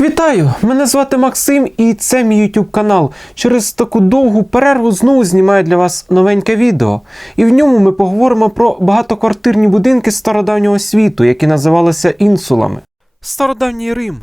Вітаю! Мене звати Максим і це мій YouTube канал. Через таку довгу перерву знову знімаю для вас новеньке відео. І в ньому ми поговоримо про багатоквартирні будинки стародавнього світу, які називалися інсулами. Стародавній Рим.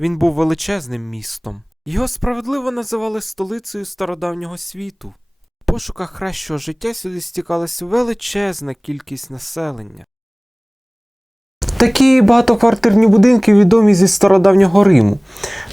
Він був величезним містом. Його справедливо називали столицею стародавнього світу. В пошуках кращого життя сюди стікалась величезна кількість населення. Такі багатоквартирні будинки відомі зі стародавнього Риму.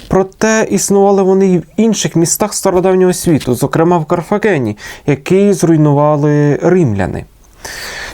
Проте існували вони і в інших містах стародавнього світу, зокрема в Карфагені, який зруйнували римляни.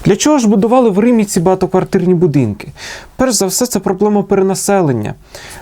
Для чого ж будували в Римі ці багатоквартирні будинки? Перш за все, це проблема перенаселення.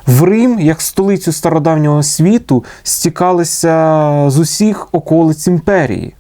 В Рим, як столицю стародавнього світу, стікалися з усіх околиць імперії.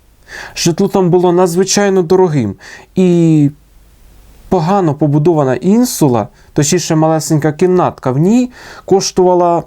Житло там було надзвичайно дорогим. І погано побудована інсула, точніше малесенька кімнатка, в ній коштувала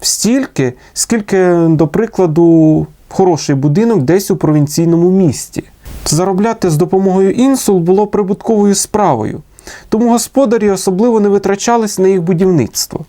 стільки, скільки, до прикладу, хороший будинок десь у провінційному місті. Заробляти з допомогою інсул було прибутковою справою, тому господарі особливо не витрачались на їх будівництво.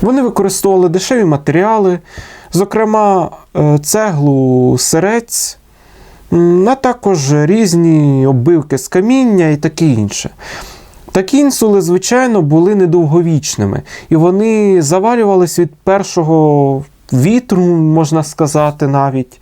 Вони використовували дешеві матеріали, зокрема е, цеглу, сирець, а також різні оббивки з каміння і таке інше. Такі інсули, звичайно, були недовговічними, і вони завалювались від першого вітру, можна сказати, навіть.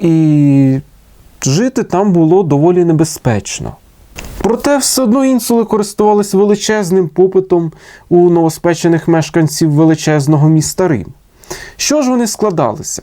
І жити там було доволі небезпечно. Проте все одно інсули користувалися величезним попитом у новоспечених мешканців величезного міста Рим. Що ж вони складалися?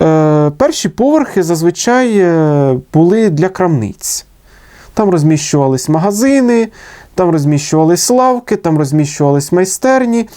Е, перші поверхи зазвичай е, були для крамниць. Там розміщувались магазини, там розміщувались лавки, там розміщувались майстерні.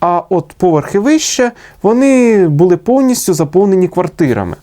А от поверхи вище вони були повністю заповнені квартирами.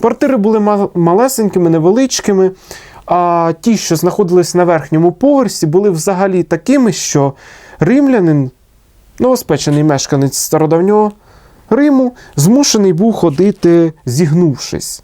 Квартири були малесенькими, невеличкими, а ті, що знаходились на верхньому поверсі, були взагалі такими, що римлянин, новоспечений мешканець стародавнього Риму, змушений був ходити зігнувшись.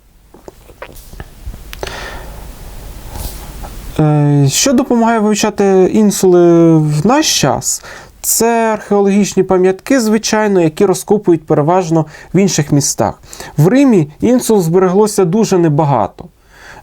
Е, Що допомагає вивчати інсули в наш час? Це археологічні пам'ятки, звичайно, які розкопують переважно в інших містах. В Римі інсул збереглося дуже небагато.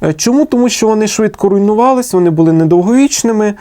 Е, Чому? Тому що вони швидко руйнувались, вони були недовговічними,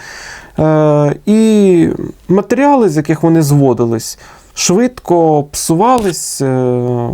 е, і матеріали, з яких вони зводились, швидко псувались, е,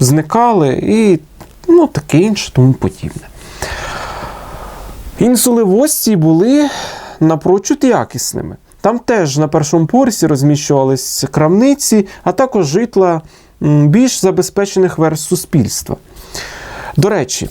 зникали і ну, таке інше, тому подібне. Інсули в були напрочуд якісними. Там теж на першому поверсі розміщувались крамниці, а також житла більш забезпечених верст суспільства. До речі,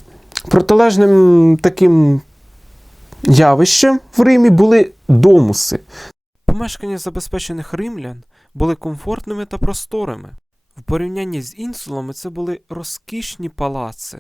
протилежним таким явищем в Римі були домуси. Помешкання забезпечених римлян були комфортними та просторими. В порівнянні з інсулами це були розкішні палаци.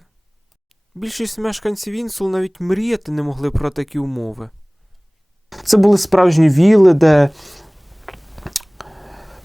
Більшість мешканців інсул навіть мріяти не могли про такі умови. Це були справжні віли, де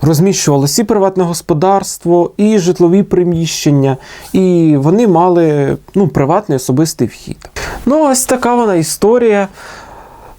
розміщувалося і приватне господарство, і житлові приміщення, і вони мали ну, приватний особистий вхід. Ну, ось така вона історія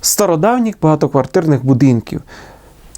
стародавніх багатоквартирних будинків.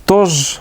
Тож,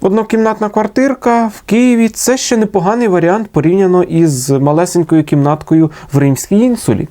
однокімнатна квартирка в Києві це ще непоганий варіант порівняно із малесенькою кімнаткою в Римській інсулі.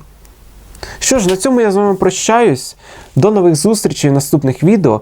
Що ж, на цьому я з вами прощаюсь. До нових зустрічей в наступних відео.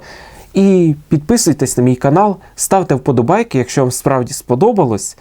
І підписуйтесь на мій канал, ставте вподобайки, якщо вам справді сподобалось.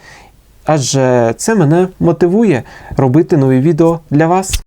Адже це мене мотивує робити нові відео для вас.